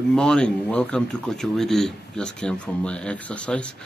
Good morning. Welcome to Coach. Just came from my exercise.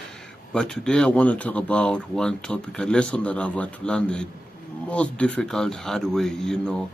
But today I want to talk about one topic, a lesson that I've had to learn the most difficult hard way, you know,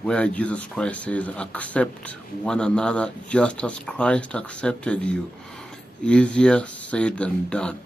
where Jesus Christ says, accept one another just as Christ accepted you. Easier said than done.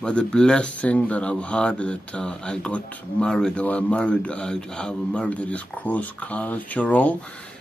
But the blessing that I've had that uh, I got married, or I'm married, I have a marriage that is cross-cultural.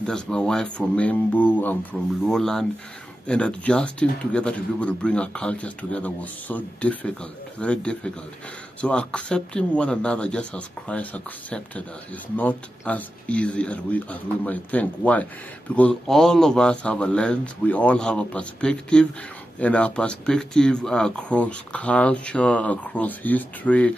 That's my wife from Embu, I'm from Luoland. And adjusting together to be able to bring our cultures together was so difficult, very difficult. So accepting one another just as Christ accepted us is not as easy as we as we might think. Why? Because all of us have a lens, we all have a perspective, and our perspective across culture, across history,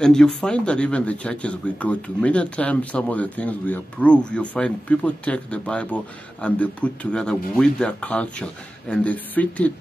and you find that even the churches we go to, many times some of the things we approve, you find people take the Bible and they put together with their culture and they fit it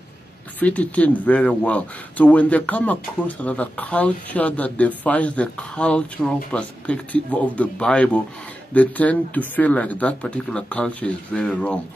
fit it in very well. So when they come across another culture that defies the cultural perspective of the Bible, they tend to feel like that particular culture is very wrong.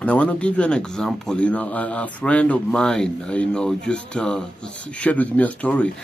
And I want to give you an example. You know, a, a friend of mine, you know, just uh, shared with me a story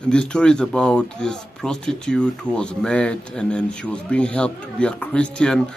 and the story is about this prostitute who was met and then she was being helped to be a Christian.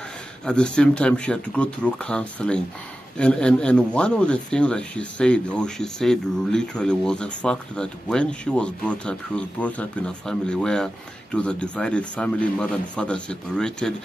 At the same time, she had to go through counseling. And, and, and one of the things that she said, or she said literally, was the fact that when she was brought up, she was brought up in a family where it was a divided family, mother and father separated.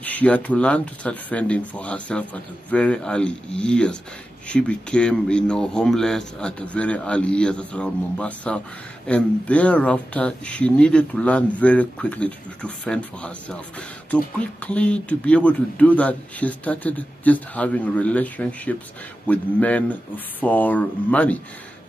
She had to learn to start fending for herself at very early years she became, you know, homeless at a very early years, around Mombasa. And thereafter, she needed to learn very quickly to, to fend for herself. So quickly, to be able to do that, she started just having relationships with men for money.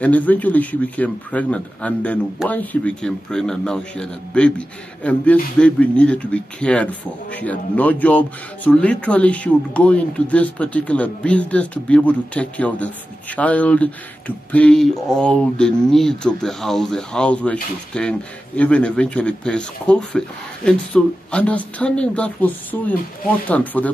And eventually she became pregnant. And then once she became pregnant, now she had a baby. And this baby needed to be cared for. She had no job. So literally she would go into this particular business to be able to take care of the child, to pay all the needs of the house, the house where she was staying, even eventually pay school fee. And so understanding that was so important for the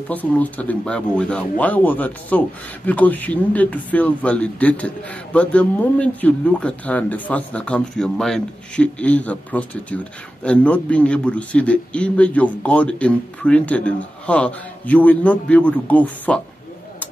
person who was studying Bible with her. Why was that so? Because she needed to feel validated. But the moment moment you look at her and the first that comes to your mind, she is a prostitute, and not being able to see the image of God imprinted in her, you will not be able to go far.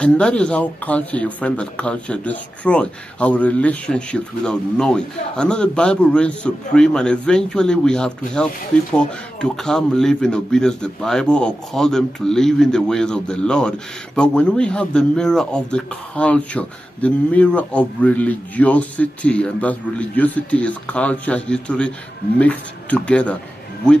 And that is how culture, you find that culture destroy our relationships without knowing. Another Bible reigns supreme and eventually we have to help people to come live in obedience to the Bible or call them to live in the ways of the Lord. But when we have the mirror of the culture, the mirror of religiosity, and that religiosity is culture, history mixed together with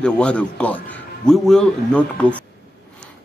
the Word of God, we will not go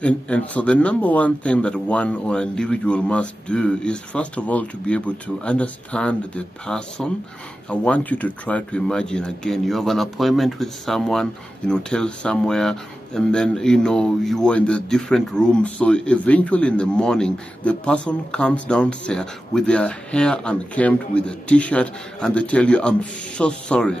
and, and so the number one thing that one or individual must do is first of all to be able to understand the person. I want you to try to imagine again, you have an appointment with someone, in a hotel somewhere, and then, you know, you are in the different rooms. So eventually in the morning, the person comes downstairs with their hair unkempt, with a t-shirt, and they tell you, I'm so sorry,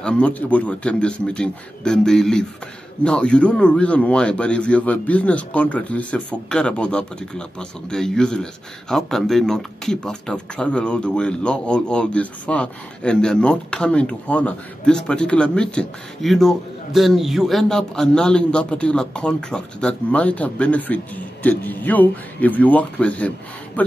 I'm not able to attend this meeting. Then they leave now, you don't know reason why, but if you have a business contract, you say, forget about that particular person. They're useless. How can they not keep after I've traveled all the way, all, all this far, and they're not coming to honor this particular meeting? You know, then you end up annulling that particular contract that might have benefited you if you worked with him. But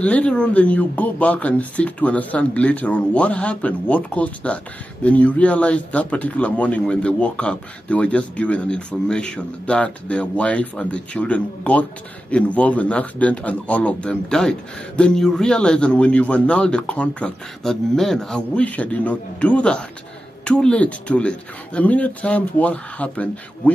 later on, then you go back and seek to understand later on what happened, what caused that. Then you realize that particular morning when they woke up, they were just given an information that their wife and the children got involved in an accident and all of them died. Then you realize that when you've annulled the contract, that man, I wish I did not do that. Too late, too late. And many times what happened, we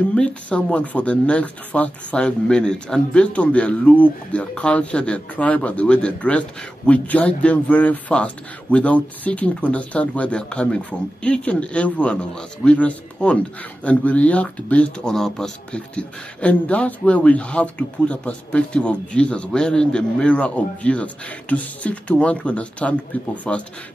meet someone for the next first five minutes, and based on their look, their culture, their tribe, and the way they're dressed, we judge them very fast without seeking to understand where they're coming from. Each and every one of us, we respond and we react based on our perspective. And that's where we have to put a perspective of Jesus, wearing the mirror of Jesus, to seek to want to understand people first,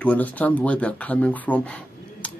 to understand where they're coming from,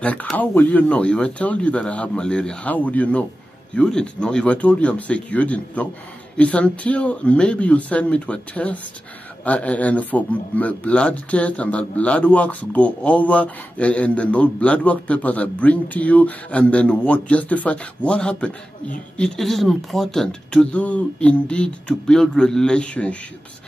like, how will you know? If I told you that I have malaria, how would you know? You didn't know. If I told you I'm sick, you didn't know. It's until maybe you send me to a test uh, and for blood test and that blood works go over and, and then those blood work papers I bring to you and then what justifies what happened. It, it is important to do indeed to build relationships,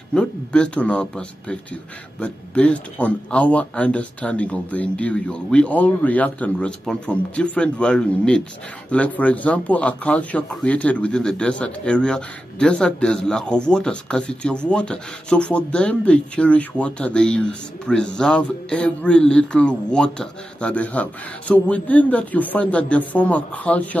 not based on our perspective, but based on our understanding of the individual. We all react and respond from different varying needs. Like for example, a culture created within the desert area, desert there's lack of water, scarcity of water. So for them, they cherish water, they preserve every little water that they have. So within that, you find that they form a culture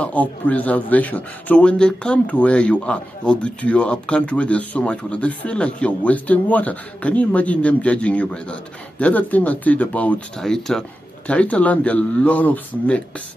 of preservation. So when they come to where you are, or to your country where there's so much water, they feel like you're wasting water. Can you imagine them judging you by that? The other thing I said about Taita, Taita land, there are a lot of snakes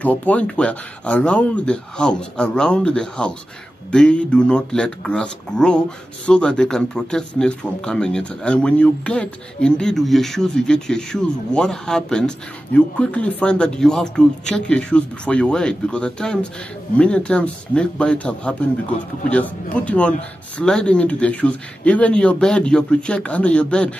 to a point where around the house, around the house, they do not let grass grow so that they can protect snakes from coming inside. And when you get, indeed, with your shoes, you get your shoes, what happens? You quickly find that you have to check your shoes before you wear it because at times, many times, snake bites have happened because people just putting on, sliding into their shoes. Even your bed, you have to check under your bed.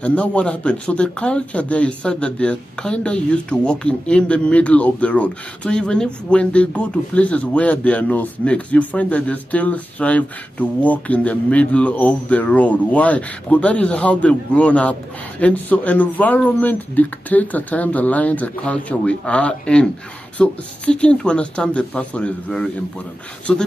And now what happened? So the culture there is such that they're kind of used to walking in the middle of the road. So even if when they go to places where there are no snakes, you find that they still strive to walk in the middle of the road. Why? Because that is how they've grown up. And so environment dictates at times the lines, the culture we are in. So seeking to understand the person is very important. So the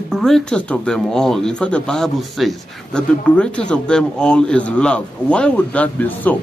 greatest of them all, in fact the Bible says that the greatest of them all is love. Why would that be so?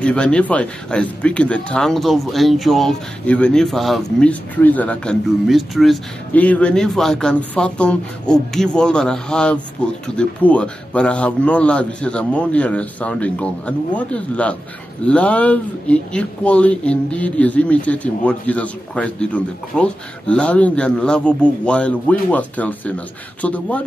Even if I, I speak in the tongues of angels, even if I have mysteries that I can do mysteries, even if I can fathom or give all that I have to the poor, but I have no love, he says, I'm only a resounding gong. And what is love? Love equally indeed is imitating what Jesus Christ did on the cross, loving the unlovable while we were still sinners. So the word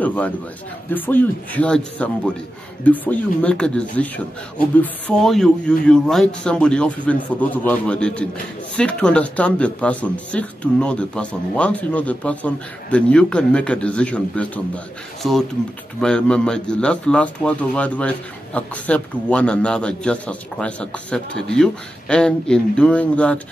of advice, before you judge somebody, before you make a decision, or before you, you, you write somebody off, even for those of us who are dating, seek to understand the person, seek to know the person. Once you know the person, then you can make a decision based on that. So to, to my, my, my last, last words of advice, accept one another just as Christ accepted you. And in doing that,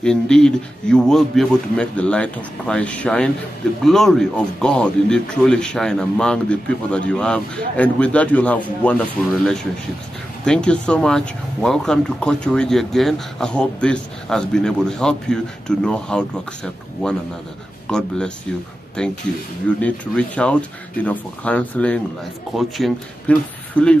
indeed, you will be able to make the light of Christ shine, the glory of God indeed truly shine among the people that you have. And with that, you'll have wonderful relationships. Thank you so much. Welcome to Coach Radio again. I hope this has been able to help you to know how to accept one another. God bless you. Thank you. If you need to reach out, you know, for counseling, life coaching, feel, feel,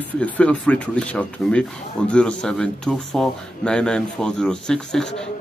feel free to reach out to me on 0724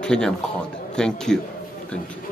Kenyan code. Thank you. Thank you.